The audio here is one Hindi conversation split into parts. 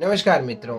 नमस्कार मित्रों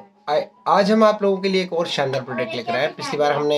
आज हम आप लोगों के लिए एक और शानदार प्रोडक्ट लेकर आए पिछली बार हमने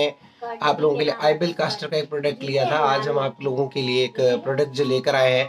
आप लोगों के लिए आईबिल कास्टर का एक प्रोडक्ट लिया था। आज हम आप लोगों के लिए एक प्रोडक्ट जो लेकर आए हैं,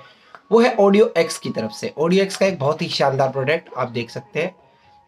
वो है ऑडियो एक्स की तरफ़ से। ऑडियो एक्स का एक बहुत ही शानदार प्रोडक्ट आप देख सकते हैं।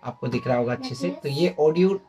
आपको दिख रहा होगा अच्छे से। तो ये ऑडियो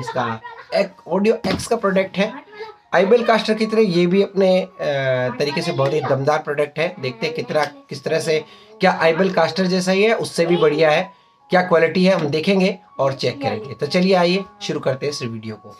इसका एक ऑडियो एक्स का प्रोडक्ट है। आईबेल कास्टर की तरह ये भी अपने तरीके से बहुत ही दमदार प्रोडक्ट है। देखते हैं कितना, किस तरह से क्या आईबेल कास्टर जैसा ही है, उससे भी बढ़िया है। क्या क्वालिटी है हम देखेंगे और चेक करेंगे। तो चलिए आइए शुरू करते हैं इस वीडियो को।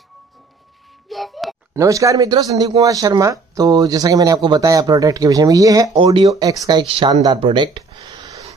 नमस्कार मित्रों संदीप कुमार शर्मा। तो जैसा कि मैंने आपको बताया प्रोडक्ट के विषय में ये है ऑडियो एक्स का एक शानदार प्रोडक्ट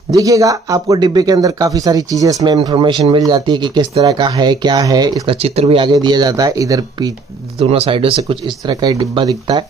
देखिएगा आपको डिब्बे के अंदर काफ़ी सारी चीज़ें इसमें इंफॉर्मेशन मिल जाती है कि किस तरह का है क्या है। इसका चित्र भी आगे दिया जाता है। इधर दोनों साइडों से कुछ इस तरह का डिब्बा दिखता है।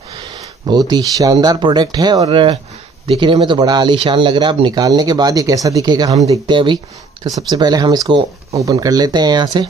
बहुत ही शानदार प्रोडक्ट है और दिखने में तो बड़ा आलीशान लग रहा है। अब निकालने के बाद ये कैसा दिखेगा, हम देखते हैं अभी। तो सबसे पहले हम इसको ओपन कर लेते हैं यहाँ से,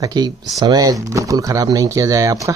ताकि समय बिल्कुल ख़राब नहीं किया जाए आपका।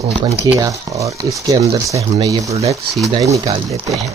ओपन किया और इसके अंदर से हमने ये प्रोडक्ट सीधा ही निकाल देते हैं।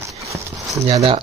ज़्यादा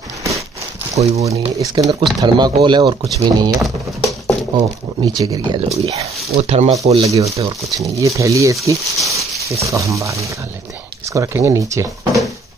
कोई वो नहीं है। इसके अंदर कुछ थर्माकोल है और कुछ भी नहीं है। ओह, नीचे गिर गया जो भी है। वो थर्माकोल लगे होते हैं और कुछ नहीं। ये थैली है इसकी। इसको हम बाहर निकाल लेते हैं। इसको रखेंगे नीचे।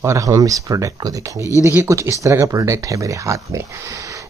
और हम इस प्रोडक्ट को देखेंगे। ये देखिए, कुछ इस तरह का प्रोडक्ट है मेरे हाथ में।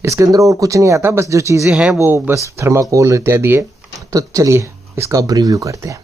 इसके अंदर और कुछ नहीं आता, बस जो चीज़ें हैं वो बस थर्माकोल इत्यादि है। तो चलिए, इसका अब रिव्यू करते हैं।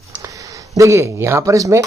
देखिए, यहाँ पर इसमें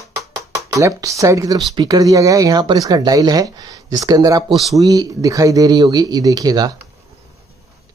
लेफ़्ट साइड की तरफ़ स्पीकर दिया गया है। यहाँ पर इसका डायल है, जिसके अंदर आपको सुई दिखाई दे रही होगी। ये देखिएगा।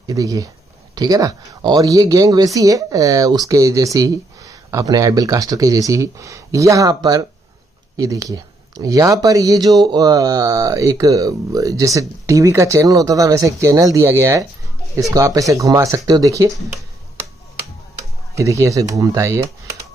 ये देखिए, ठीक है ना? और ये गैंग वैसी है उसके जैसी ही, अपने आईबल कास्टर के जैसी ही। यहाँ पर, ये देखिए। यहाँ पर ये जो एक, जैसे टीवी का चैनल होता था, वैसे एक चैनल दिया गया है। इसको आप ऐसे घुमा सकते हो, देखिए। ये देखिए, ऐसे घूमता है ये।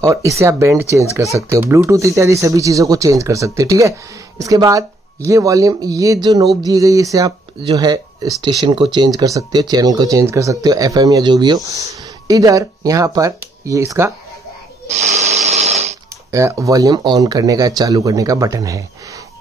और इसे आप बैंड चेंज कर सकते हो। ब्लूटूथ इत्यादि सभी चीज़ों को चेंज कर सकते हो, ठीक है? इसके बाद ये वॉल्यूम, ये जो नोब दी गई इसे आप जो है, स्टेशन को चेंज कर सकते हो, चैनल को चेंज कर सकते हो, एफएम या जो भी हो। इधर, यहाँ पर ये इसका वॉल्यूम ऑन करने का चालू करने का बटन है।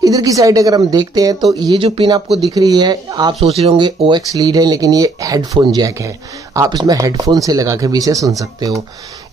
इधर की साइड अगर हम देखते हैं तो ये जो पिन आपको दिख रही है आप सोच रहे होंगे ओ एक्स लीड है लेकिन ये हेडफोन जैक है। आप इसमें हेडफोन से लगा के भी इसे सुन सकते हो।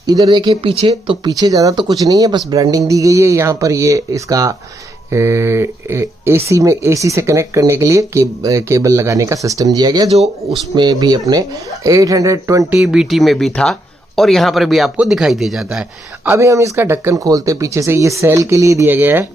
इधर देखिए पीछे तो पीछे ज़्यादा तो कुछ नहीं है बस ब्रांडिंग दी गई है। यहाँ पर ये इसका ए एसी में एसी से कनेक्ट करने के लिए के, केबल लगाने का सिस्टम दिया गया जो उसमें भी अपने 820 बीटी में भी था। और यहाँ पर भी आपको दिखाई दे जाता है। अभी हम इसका ढक्कन खोलते पीछे से, ये सेल के लिए दिया गया है।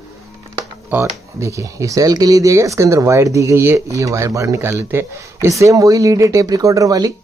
और देखिए, ये सेल के लिए दिया गया इसके अंदर वायर दी गई है, ये वायर बाहर निकाल लेते हैं। ये सेम वही लीड है टेप रिकॉर्डर वाली।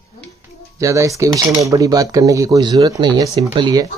ज़्यादा इसके विषय में बड़ी बात करने की कोई ज़रूरत नहीं है, सिंपल ही है।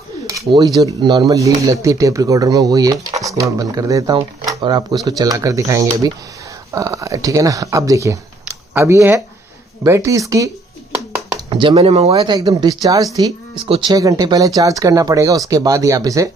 वही जो नॉर्मल लीड लगती है टेप रिकॉर्डर में, वही है। इसको मैं बंद कर देता हूँ और आपको इसको चला दिखाएँगे अभी। ठीक है ना? अब देखिए, अब ये है बैटरी इसकी जब मैंने मंगवाया था, एकदम डिस्चार्ज थी, इसको छः घंटे पहले चार्ज करना पड़ेगा, उसके बाद ही आप इसे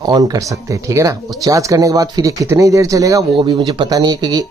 ऑन कर सकते हैं, ठीक है ना? उस चार्ज करने के बाद फिर ये कितनी देर चलेगा, वो भी मुझे पता नहीं है, क्योंकि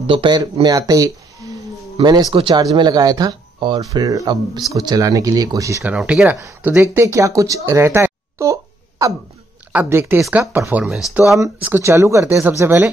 दोपहर में आते ही मैंने इसको चार्ज में लगाया था, और फिर अब इसको चलाने के लिए कोशिश कर रहा हूँ, ठीक है ना? तो देखते हैं क्या कुछ रहता है। तो अब अब देखते हैं इसका परफॉर्मेंस तो हम इसको चालू करते हैं सबसे पहले।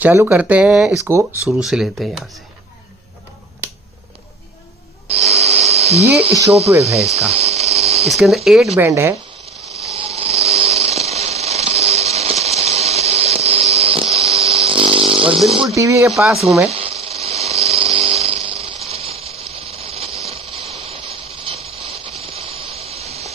चालू करते हैं इसको, शुरू से लेते हैं यहाँ से। ये शॉर्ट वेव है इसका। इसके अंदर एट बैंड है। और बिल्कुल टीवी के पास हूँ मैं।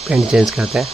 बैंड चेंज करते हैं।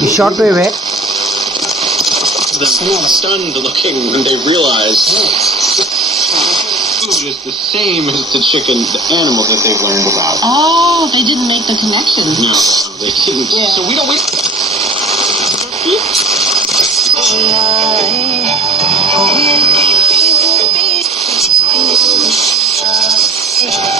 ये शॉर्ट वेव है। Them stunned looking when they realize oh. food is the same as the chicken, the animal that they've learned about. Oh, they didn't make the connection. No, they didn't. Yeah. So we don't. We...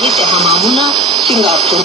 साहित्य हमामुना सिंगापूर।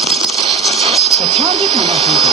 प्रख्यापित मराठीचा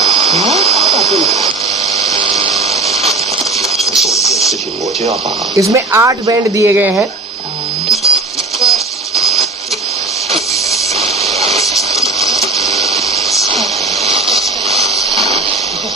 इसमें आठ बैंड दिए गए हैं।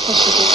Thank you.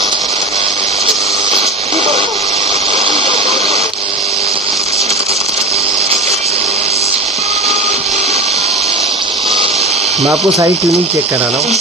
मैं आपको सारी ट्यूनिंग चेक करा रहा हूँ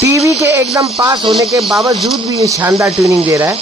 टीवी के एकदम पास होने के बावजूद भी ये शानदार ट्यूनिंग दे रहा है।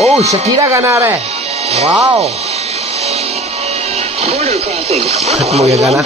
ओ शकीरा गाना आ रहा है। वाओ। खत्म हो गया गाना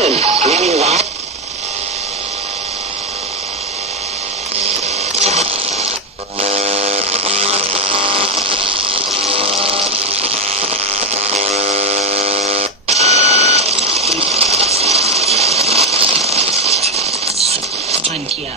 आह्वान किया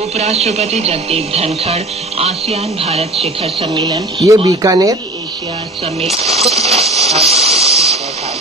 उपराष्ट्रपति जगदीप धनखड़ आसियान भारत शिखर सम्मेलन ये बीकानेर। एशिया सम्मेलन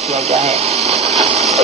किया गया है।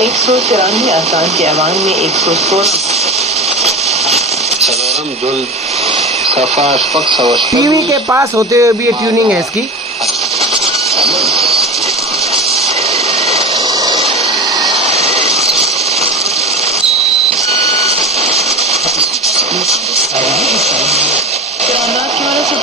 एक सौ चौरानवे आसान के अवान में एक सौ सोलह टीवी के पास होते हुए भी ये ट्यूनिंग है इसकी।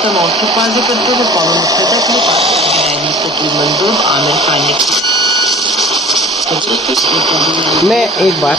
की वजह से प्रमोद करते हुए पवन मुखर्जी ने पार्टी न्यायाधीश की मंजूर आमिर खान ने मैं एक बार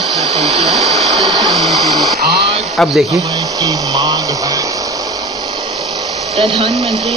अब देखिए। प्रधानमंत्री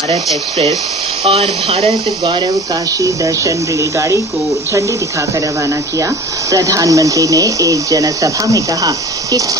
भारत एक्सप्रेस और भारत गौरव काशी दर्शन रेलगाड़ी को झंडी दिखाकर रवाना किया। प्रधानमंत्री ने एक जनसभा में कहा कि काशी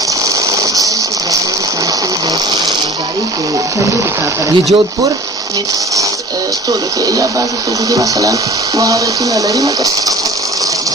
दर्शन रेलगाड़ी को ये जोधपुर?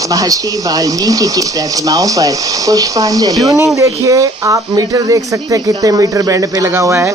महर्षि वाल्मीकि की प्रतिमाओं पर पुष्पांजलि ट्यूनिंग देखिए आप मीटर देख सकते हैं कितने मीटर बैंड पे लगा हुआ है।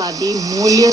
मूल्य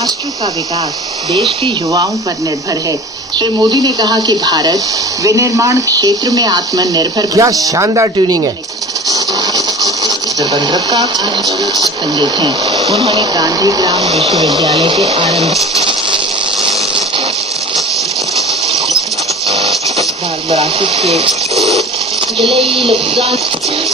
राष्ट्र का विकास देश के युवाओं पर निर्भर है। श्री मोदी ने कहा कि भारत विनिर्माण क्षेत्र में आत्मनिर्भर क्या शानदार ट्यूनिंग है। प्रबंधक का हैं। उन्होंने गांधी ग्राम विश्वविद्यालय के आरंभ के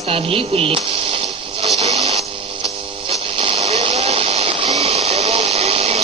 का भी उल्लेख।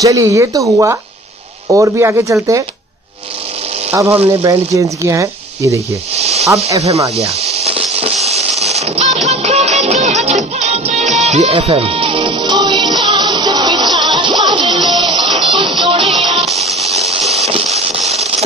चलिए ये तो हुआ और भी आगे चलते हैं। अब हमने बैंड चेंज किया है। ये देखिए अब एफएम आ गया। ये एफएम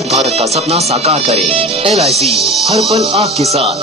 भारत का सपना साकार करें। एल हर पल आपके साथ।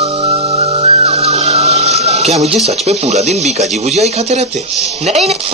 क्या मुझे सच में पूरा दिन बीकाजी भुजिया ही खाते रहते? नहीं नहीं।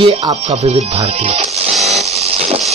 ये आपका विविध भारतीय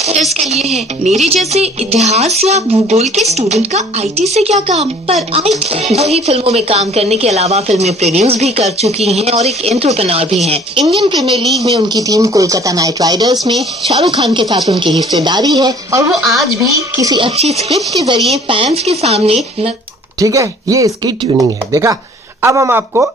टीचर्स के लिए है मेरे जैसे इतिहास या भूगोल के स्टूडेंट का आईटी से क्या काम? पर आई वही फ़िल्मों में काम करने के अलावा फ़िल्में प्रोड्यूस भी कर चुकी हैं और एक एंटरप्रेन्योर भी हैं। इंडियन प्रीमियर लीग में उनकी टीम कोलकाता नाइट राइडर्स में शाहरुख खान के साथ उनकी हिस्सेदारी है और वो आज भी किसी अच्छी स्क्रिप्ट के ज़रिए फैंस के सामने न... ठीक है ये इसकी ट्यूनिंग है। देखा अब हम आपको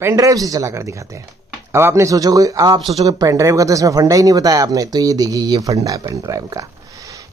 पेन ड्राइव से चलाकर दिखाते हैं। अब आपने सोचोगे आप सोचोगे पेन ड्राइव का तो इसमें फंडा ही नहीं बताया आपने। तो ये देखिए, ये फंडा है पेन ड्राइव का।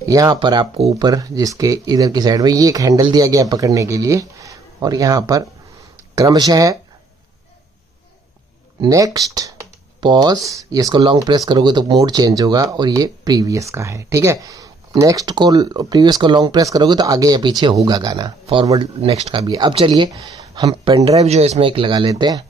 यहाँ पर आपको ऊपर जिसके इधर की साइड में ये एक हैंडल दिया गया पकड़ने के लिए। और यहाँ पर क्रमशः नेक्स्ट पॉज ये इसको लॉन्ग प्रेस करोगे तो मोड चेंज होगा और ये प्रीवियस का है, ठीक है? नेक्स्ट को प्रीवियस को लॉन्ग प्रेस करोगे तो आगे या पीछे होगा गाना फॉरवर्ड नेक्स्ट का भी है। अब चलिए, हम पेन ड्राइव जो है इसमें एक लगा लेते हैं।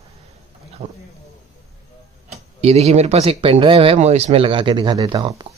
ये देखिए, मेरे पास एक पेन ड्राइव है, मैं इसमें लगा के दिखा देता हूँ आपको।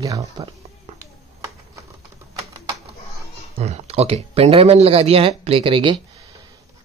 यहाँ पर। ओके पेन ड्राइव मैंने लगा दिया है प्ले करेंगे।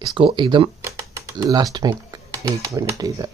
इसको एकदम लास्ट में, एक मिनट इधर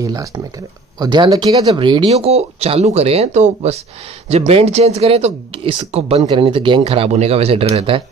ये लास्ट में करें। और ध्यान रखिएगा, जब रेडियो को चालू करें तो बस, जब बैंड चेंज करें तो इसको बंद करें, नहीं तो गैंग खराब होने का वैसे डर रहता है।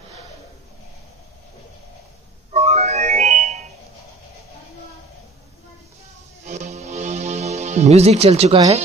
म्यूज़िक चल चुका है।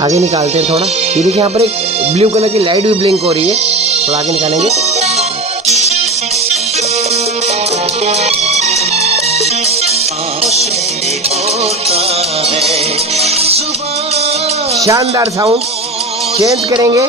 आगे निकालते हैं थोड़ा। ये देखिए, यहाँ पर एक ब्लू कलर की लाइट भी ब्लिंक हो रही है। थोड़ा आगे निकालेंगे। शानदार साउंड। चेंज करेंगे।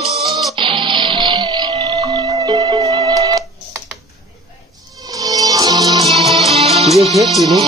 देखिए, ट्यूनिंग।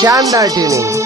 शानदार ट्यूनिंग।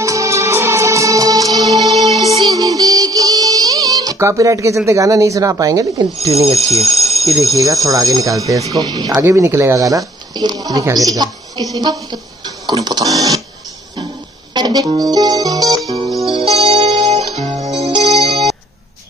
कॉपीराइट के चलते गाना नहीं सुना पाएँगे लेकिन ट्यूनिंग अच्छी है। ये देखिएगा थोड़ा आगे निकालते हैं इसको। आगे भी निकलेगा गाना। देखिए आगे निकाल।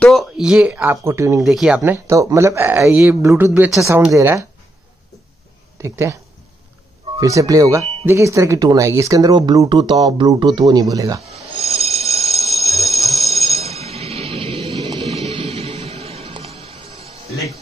तो ये आपको ट्यूनिंग देखी आपने? तो मतलब ये ब्लूटूथ भी अच्छा साउंड दे रहा है। देखते हैं। फिर से प्ले होगा। देखिए इस तरह की टून आएगी। इसके अंदर वो ब्लूटूथ ऑफ़ ब्लूटूथ वो नहीं बोलेगा।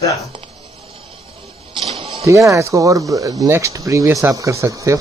लिखता ठीक है ना इसको और नेक्स्ट प्रीवियस आप कर सकते हो।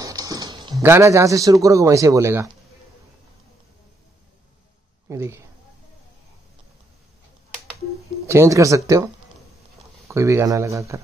गाना जहाँ से शुरू करोगे वहीं से बोलेगा। देखिए। चेंज कर सकते हो। कोई भी गाना लगाकर।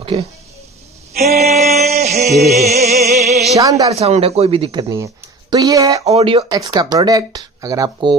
ओके ये देखिए। शानदार साउंड है कोई भी दिक्कत नहीं है। तो ये है ऑडियो एक्स का प्रोडक्ट अगर आपको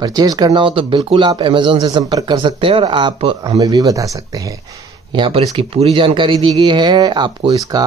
परचेज करना हो तो बिल्कुल आप अमेजोन से संपर्क कर सकते हैं और आप हमें भी बता सकते हैं। यहाँ पर इसकी पूरी जानकारी दी गई है। आपको इसका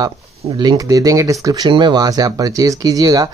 लिंक दे देंगे डिस्क्रिप्शन में, वहाँ से आप परचेज कीजिएगा।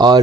और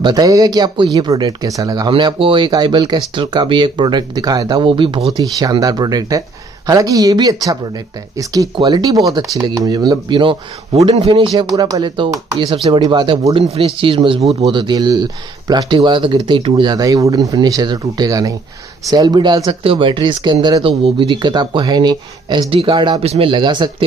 बताइएगा कि आपको ये प्रोडक्ट कैसा लगा। हमने आपको एक आईबल कैस्टर का भी एक प्रोडक्ट दिखाया था, वो भी बहुत ही शानदार प्रोडक्ट है। हालाँकि ये भी अच्छा प्रोडक्ट है। इसकी क्वालिटी बहुत अच्छी लगी मुझे। मतलब यू नो वुडन फिनिश है पूरा पहले तो ये सबसे बड़ी बात है। वुडन फिनिश चीज़ मज़बूत बहुत होती है। प्लास्टिक वाला तो गिरते ही टूट जाता है। ये वुडन फिनिश है तो टूटेगा नहीं। सेल भी डाल सकते हो बैटरी इसके अंदर है तो वो भी दिक्कत आपको है नहीं। एसडी कार्ड आप इसमें लगा सकते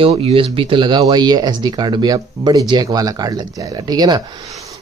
हो। यूएसबी तो लगा हुआ ही है। एसडी कार्ड भी आप बड़े जैक वाला कार्ड लग जाएगा, ठीक है ना?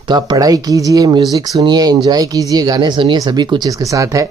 तो आप पढ़ाई कीजिए म्यूज़िक सुनिए एंजॉय कीजिए, गाने सुनिए, सभी कुछ इसके साथ है।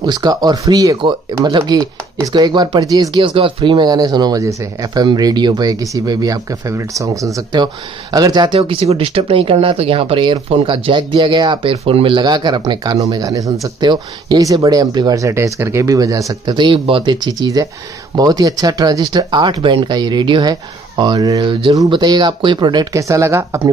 उसका और फ्री है को मतलब कि इसको एक बार परचेज किया, उसके बाद फ्री में गाने सुनो मज़े से। एफएम रेडियो पे, किसी पे भी आपका फेवरेट सॉन्ग सुन सकते हो। अगर चाहते हो किसी को डिस्टर्ब नहीं करना तो यहाँ पर एयरफोन का जैक दिया गया आप एयरफोन में लगाकर अपने कानों में गाने सुन सकते हो। यही से बड़े एम्पलीफायर से अटैच करके भी बजा सकते हो। तो ये बहुत ही अच्छी चीज़ है। बहुत ही अच्छा ट्रांजिस्टर आठ बैंड का ये रेडियो है। और ज़रूर बताइएगा आपको ये प्रोडक्ट कैसा लगा। अपनी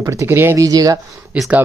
प्रतिक्रियाएँ दीजिएगा। इसका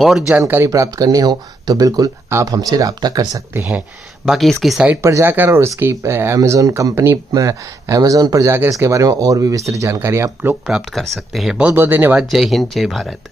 और जानकारी प्राप्त करनी हो तो बिल्कुल आप हमसे रबता कर सकते हैं। बाकी इसकी साइट पर जाकर और इसकी अमेजोन कंपनी अमेजोन पर जाकर इसके बारे में और भी विस्तृत जानकारी आप लोग प्राप्त कर सकते हैं। बहुत बहुत धन्यवाद। जय हिंद, जय भारत।